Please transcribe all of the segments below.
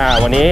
อ่าวันนี้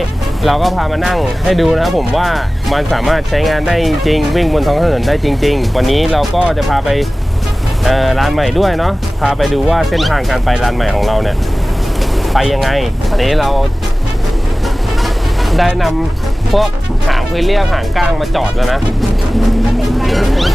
เราก็พามานั่งให้ดูนะครับผมว่ามันสามารถใช้งานได้จริงวิ่งบนท้องถนนได้จริง ๆ วันนี้เราก็จะพาไปร้านใหม่ด้วยเนาะพาไปดูว่าเส้นทางการไปร้านใหม่ของเราเนี่ย ไปยังไงอันนี้เรา ได้นำพวกหางพื้นเรียบหางก้างมาจอดแล้วนะ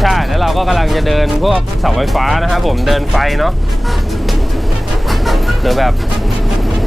ใช่แล้วเราก็กำลังจะเดินพวกเสาไฟฟ้านะครับผมเดินไฟเนาะหรือแบบ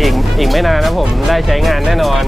อีกอีกไม่นานนะผมได้ใช้งานแน่นอน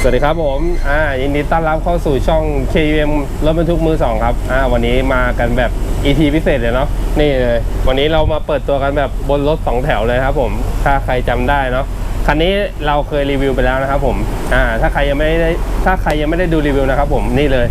สวัสดีครับผมอ่ายินดีต้อนรับเข้าสู่ช่อง KM รถบรรทุกมือสองครับอ่าวันนี้มากันแบบ ET พิเศษเลยเนาะนี่เลยวันนี้เรามาเปิดตัวกันแบบบนรถสองแถวเลยครับผมถ้าใครจำได้เนาะคันนี้เราเคยรีวิวไปแล้วนะครับผมอ่าถ้าใครยังไม่ได้ถ้าใครยังไม่ได้ดูรีวิวนะครับผมนี่เลย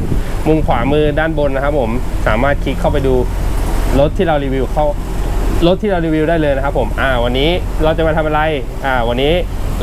มุมขวามือด้านบนนะครับผมสามารถคลิกเข้าไปดู รถที่เรารีวิวเข้ารถที่เรารีวิวได้เลยนะครับผม อ่า วันนี้เราจะมาทำอะไร อ่า วันนี้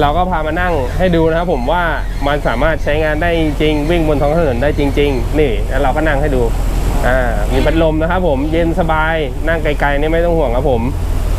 เราก็พามานั่งให้ดูนะครับผมว่ามันสามารถใช้งานได้จริงๆ วิ่งบนท้องถนนได้จริง ๆ นี่แล้วเราก็นั่งให้ดู อ่า มีพัดลมนะครับผม เย็นสบาย นั่งไกลๆนี่ไม่ต้องห่วงครับผม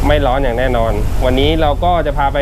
ไม่ร้อนอย่างแน่นอน วันนี้เราก็จะพาไป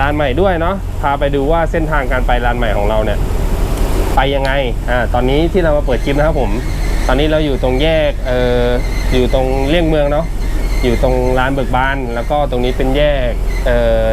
ร้านใหม่ด้วยเนาะ พาไปดูว่าเส้นทางการไปร้านใหม่ของเราเนี่ย ไปยังไง อ่า ตอนนี้ที่เรามาเปิดคลิปนะครับผม ตอนนี้เราอยู่ตรงแยกเอ่ออยู่ตรงเลี่ยงเมืองเนาะอยู่ตรงร้านเบิกบาน แล้วก็ตรงนี้เป็นแยกเอ่อ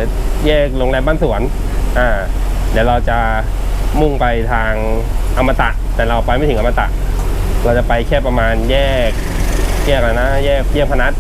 แยกโรงแรมบ้านสวนอ่าเดี๋ยวเราจะมุ่งไปทางอมตะ แต่เราไปไม่ถึงอมตะ เราจะไปแค่ประมาณแยกแยกอะไรนะ แยกแยกพนัส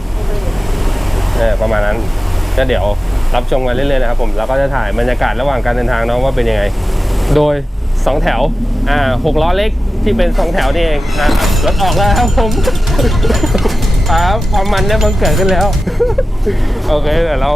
เออประมาณนั้นก็เดี๋ยวรับชมกันเรื่อยๆนะครับผมแล้วก็จะถ่ายบรรยากาศระหว่างการเดินทางเนาะว่าเป็นยังไง โดย 2แถว อ่าหกล้อเล็กที่เป็น2แถวนี่เองอะรถออกแล้วครับผมครับความมันได้บังเกิดขึ้นแล้ว โอเคเดี๋ยวเรา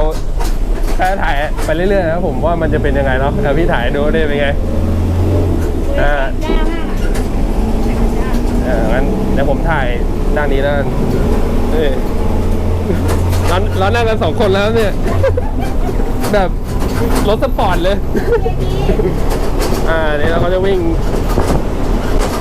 ถ้าถ่ายไปเรื่อยๆนะครับผมว่ามันจะเป็นยังไงเนาะเดี๋ยวพี่ถ่ายดูได้เป็นไง อ่าเอองั้นเดี๋ยวผมถ่ายด้านนี้แล้วกันนี่เราเรานั่งกันสองคนแล้วเนี่ย แบบ รถสปอร์ตเลย อ่าเดี๋ยวเราก็จะวิ่ง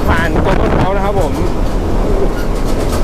ผ่านโกลบอลเฮานะครับผม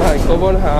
ผ่านโกลบอลเฮา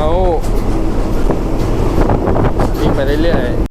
วิ่งไปเรื่อยๆ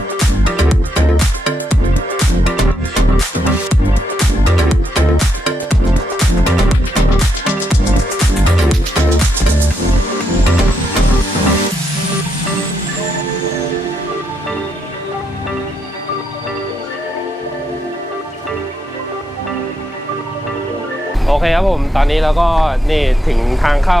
โอเคครับผมตอนนี้เราก็นี่ถึงทางเข้า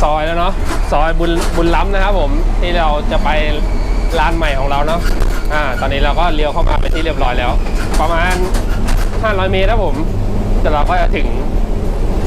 ซอยแล้วเนาะซอยบุญบุญล้ำนะครับผมที่เราจะไปร้านใหม่ของเราเนาะอ่าตอนนี้เราก็เลี้ยวเข้ามาเป็นที่เรียบร้อยแล้ว ประมาณ 500 เมตรครับผมแต่เราก็จะถึง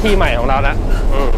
ที่ใหม่ของเราแล้วอืม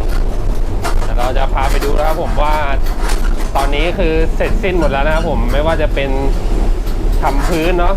เดี๋ยวเราจะพาไปดูนะครับผมว่าตอนนี้คือเสร็จสิ้นหมดแล้วนะครับผมไม่ว่าจะเป็นทำพื้นเนาะ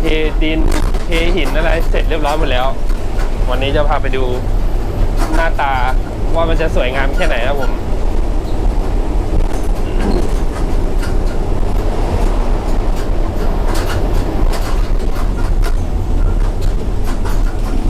เทดินเทหินอะไรเสร็จเรียบร้อยหมดแล้ว วันนี้จะพาไปดูหน้าตาว่ามันจะสวยงามแค่ไหนครับผม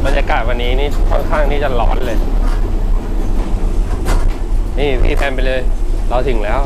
บรรยากาศวันนี้นี่ค่อนข้างที่จะร้อนเลย นี่พี่แทนไปเลย เราถึงแล้ว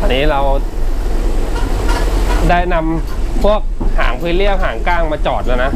อันนี้เราได้นำพวกหางพื้นเรียบหางก้างมาจอดแล้วนะ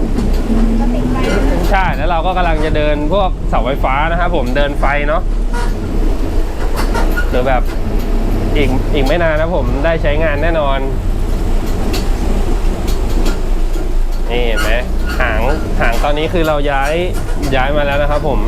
ใช่แล้วเราก็กำลังจะเดินพวกเสาไฟฟ้านะครับผมเดินไฟเนาะหรือแบบอีกอีกไม่นานนะผมได้ใช้งานแน่นอน นี่เห็นไหมหางหางตอนนี้คือเราย้ายย้ายมาแล้วนะครับผม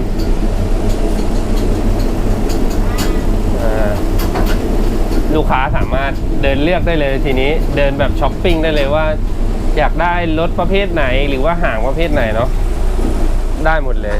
ลูกค้าสามารถเดินเลือกได้เลยทีนี้เดินแบบช้อปปิ้งได้เลยว่า อยากได้รถประเภทไหนหรือว่าหางประเภทไหนเนาะ ได้หมดเลย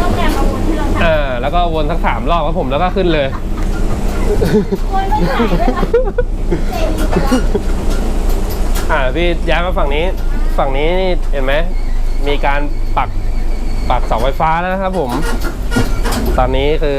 ต้องแกมเอาวนที่เราทอ่า แล้วก็วนสักสามรอบครับผมแล้วก็ขึ้นเลยำวนไม่ถ่ายด้วยนะเจ๋งดีไปแล้วอ่าพี่ย้ายมาฝั่งนี้ ฝั่งนี้นี่เห็นไหมมีการปักปักเสาไฟฟ้าแล้วนะครับผม ตอนนี้คือ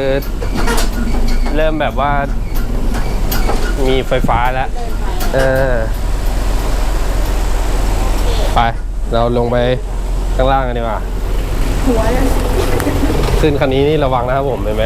เริ่มแบบว่า มีไฟฟ้าแล้วเดินไปเออ ไป เราลงไปข้างล่างกันดีกว่า หัวเลยขึ้นคันนี้นี่ระวังนะครับผมเห็นไหม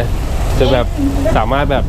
จะแบบสามารถแบบ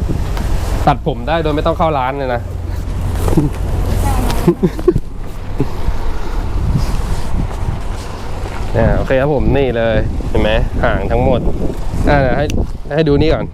ตัดผมได้โดยไม่ต้องเข้าร้านเลยนะ อ่าโอเคครับผมนี่เลยเห็นไหมห่างทั้งหมดอ่าให้ให้ดูนี่ก่อน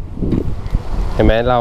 เห็นไหมเรา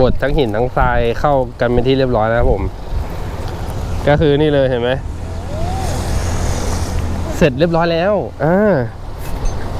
บดทั้งหินทั้งทรายเข้ากันเป็นที่เรียบร้อยแล้วครับผม ก็คือนี่เลยเห็นไหม เสร็จเรียบร้อยแล้วอ่า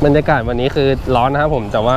บรรยากาศวันนี้คือร้อนนะครับผมแต่ว่า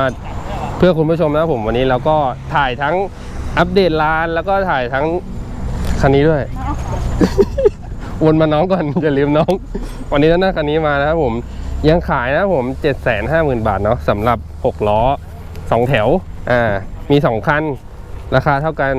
เพื่อคุณผู้ชมนะครับผมวันนี้เราก็ถ่ายทั้งอัปเดตร้านแล้วก็ถ่ายทั้งคันนี้ด้วย วนมาน้องก่อนอย่าลืมน้อง วันนี้นั่งคันนี้มานะครับผมยังขายนะครับผม 7 5 0 0 0 0 บาทเนาะสำหรับ 6 ล้อ 2 แถวอ่ามี 2 คัน ราคาเท่ากัน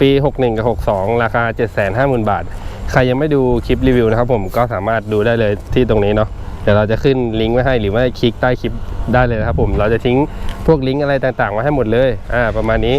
ปี 61 กับ 62 ราคา 750,000 บาท ใครยังไม่ดูคลิปรีวิวนะครับผมก็สามารถดูได้เลยที่ตรงนี้เนาะเดี๋ยวเราจะขึ้นลิงก์ไว้ให้หรือว่าคลิกใต้คลิปได้เลยนะครับผมเราจะทิ้งพวกลิงก์อะไรต่างๆไว้ให้หมดเลยอ่าประมาณนี้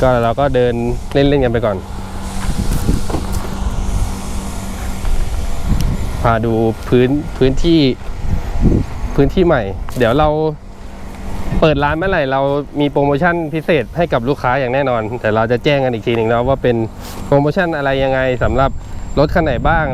ก็เราก็เดินเล่นๆกันไปก่อน พาดูพื้นพื้นที่พื้นที่ใหม่ เดี๋ยวเราเปิดร้านเมื่อไหร่เรามีโปรโมชั่นพิเศษให้กับลูกค้าอย่างแน่นอน แต่เราจะแจ้งกันอีกทีหนึ่งนะว่าเป็นโปรโมชั่นอะไรยังไงสำหรับ รถคันไหนบ้าง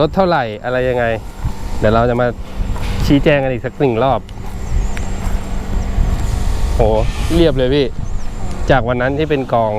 รถเท่าไหร่อะไรยังไง เดี๋ยวเราจะมาชี้แจงกันอีกสักหนึ่งรอบโหเรียบเลยพี่ จากวันนั้นที่เป็นกอง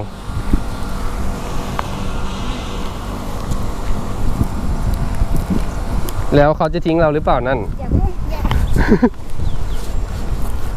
แล้วเขาจะทิ้งเราหรือเปล่านั่น อย่าเพิ่งอย่า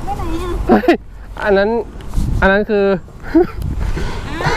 ไปไหนอะเฮ้ยอันนั้น อันนั้นคือ อ่า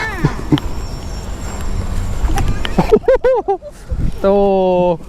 โต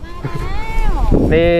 มาแล้วนี่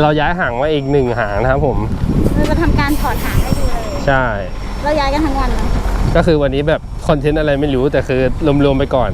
เราย้ายหางมาอีกหนึ่งหางนะครับผม เราจะทำการถอดหางให้ดูเลย ใช่ เราย้ายกันทั้งวันนะก็คือวันนี้แบบคอนเทนต์อะไรไม่รู้แต่คือรวมๆไปก่อน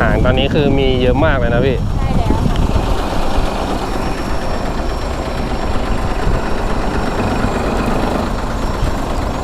หางต อนนี้คือมีเยอะมากเลยนะพี่ได้แล้วค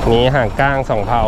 ่ะนี้ห่างก้างสองเผา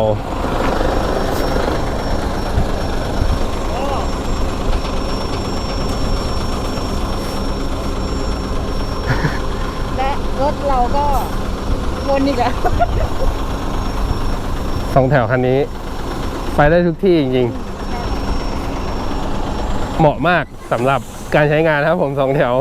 และรถเราก็วนอีกแล้วสองแถวคันนี้ ไปได้ทุกที่จริงๆ เหมาะมากสำหรับการใช้งานครับผมสองแถว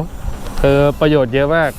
คือประโยชน์เยอะมาก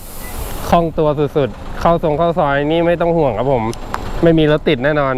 คล่องตัวสุดๆ เข้าทรงเข้าซอยนี่ไม่ต้องห่วงครับผม ไม่มีรถติดแน่นอน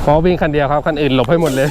เพราะวิ่งคันเดียวครับ คันอื่นหลบให้หมดเลย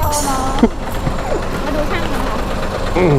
เอาเนาะมาดูช่างกันค่ะอืม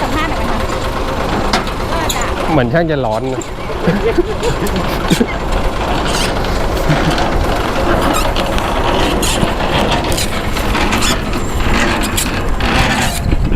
สัมภาษณ์หน่อยไหมคะว่าจะเหมือนช่างจะร้อนนะ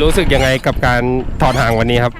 รู้สึกยังไงกับการถอดห่างวันนี้ครับ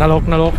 นรกนรก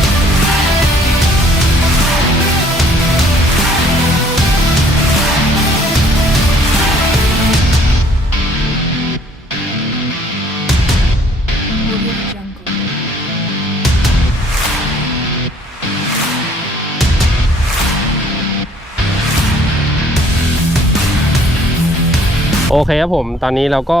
โอเคครับผมตอนนี้เราก็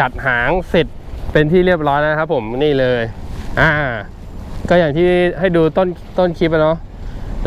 จัดหางเสร็จเป็นที่เรียบร้อยแล้วนะครับผมนี่เลยอ่าก็อย่างที่ให้ดูต้นต้นคลิปอะเนาะ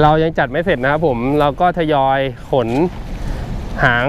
เรายังจัดไม่เสร็จนะครับผมเราก็ทยอยขนหาง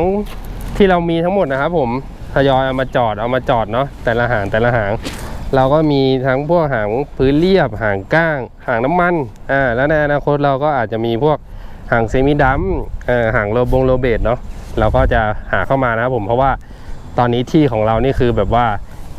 ที่เรามีทั้งหมดนะครับผมทยอยเอามาจอดเอามาจอดเนาะแต่ละหางแต่ละหาง เราก็มีทั้งพวกหางพื้นเรียบหางก้างหางน้ำมันอ่าแล้วในอนาคตเราก็อาจจะมีพวกหางเซมิดัมเอ่อหางโลบงโลเบตเนาะ เราก็จะหาเข้ามานะครับผมเพราะว่าตอนนี้ที่ของเรานี่คือแบบว่า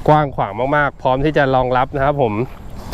กว้างขวางมากๆ พร้อมที่จะรองรับนะครับผม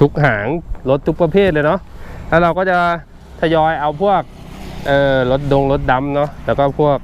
ทุกหางรถทุกประเภทเลยเนาะแล้วเราก็จะทยอยเอาพวกเอ่อรถดงรถดำเนาะแล้วก็พวก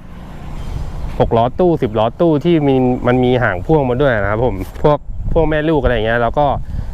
หกล้อตู้สิบล้อตู้ที่มีมันมีหางพ่วงมาด้วยนะครับผมพวกพวกแม่ลูกอะไรเงี้ยเราก็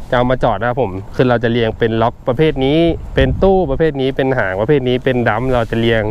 จะเอามาจอดนะครับผมคือเราจะเรียงเป็นล็อกประเภทนี้ เป็นตู้ประเภทนี้เป็นหางประเภทนี้เป็นดัมเราจะเรียง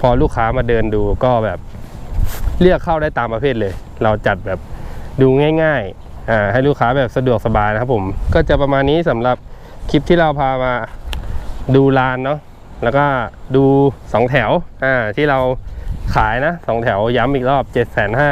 พอลูกค้ามาเดินดูก็แบบ เลือกเข้าได้ตามประเภทเลย เราจัดแบบดูง่ายๆอ่าให้ลูกค้าแบบสะดวกสบายนะครับผม ก็จะประมาณนี้สำหรับคลิปที่เราพามาดูลานเนาะแล้วก็ดูสองแถวอ่าที่เราขายนะสองแถวย้ำอีกรอบ7จ็ดแสนห้า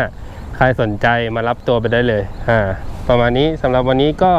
ใครสนใจมารับตัวไปได้เลยอ่าประมาณนี้สำหรับวันนี้ก็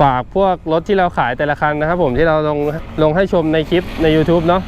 ฝากพวกรถที่เราขายแต่ละคันนะครับผมที่เราลงลงให้ชมในคลิปใน YouTube เนาะ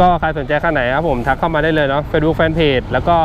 ก็ใครสนใจคันไหนครับผมทักเข้ามาได้เลยเนาะ Facebook Fanpage แล้วก็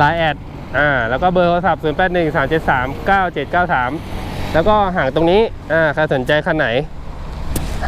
Line แอดอ่าแล้วก็เบอร์โทรศัพท์ 0 8 1 3 7 3 9 7 9 3 แล้วก็หางตรงนี้อ่าใครสนใจคันไหน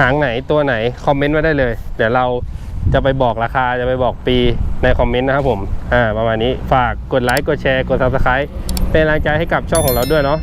หางไหนตัวไหน คอมเมนต์มาได้เลย เดี๋ยวเราจะไปบอกราคาจะไปบอกปีในคอมเมนต์นะครับผมอ่าประมาณนี้ฝากกดไลค์กดแชร์กด subscribe เป็นกำลังใจให้กับช่องของเราด้วยเนาะ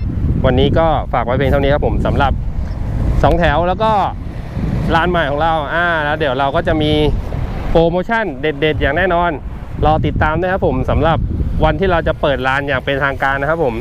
วันนี้ก็ฝากไว้เพียงเท่านี้ครับผมสำหรับ 2 แถวแล้วก็ร้านใหม่ของเราอ่าแล้วเดี๋ยวเราก็จะมี โปรโมชั่นเด็ด ๆ อย่างแน่นอน รอติดตามด้วยครับผมสำหรับวันที่เราจะเปิดร้านอย่างเป็นทางการนะครับผม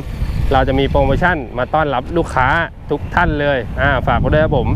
เราจะมีโปรโมชั่นมาต้อนรับลูกค้าทุกท่านเลยอ่าฝากไว้ด้วยครับผม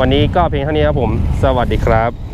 วันนี้ก็เพียงเท่านี้ครับผม สวัสดีครับ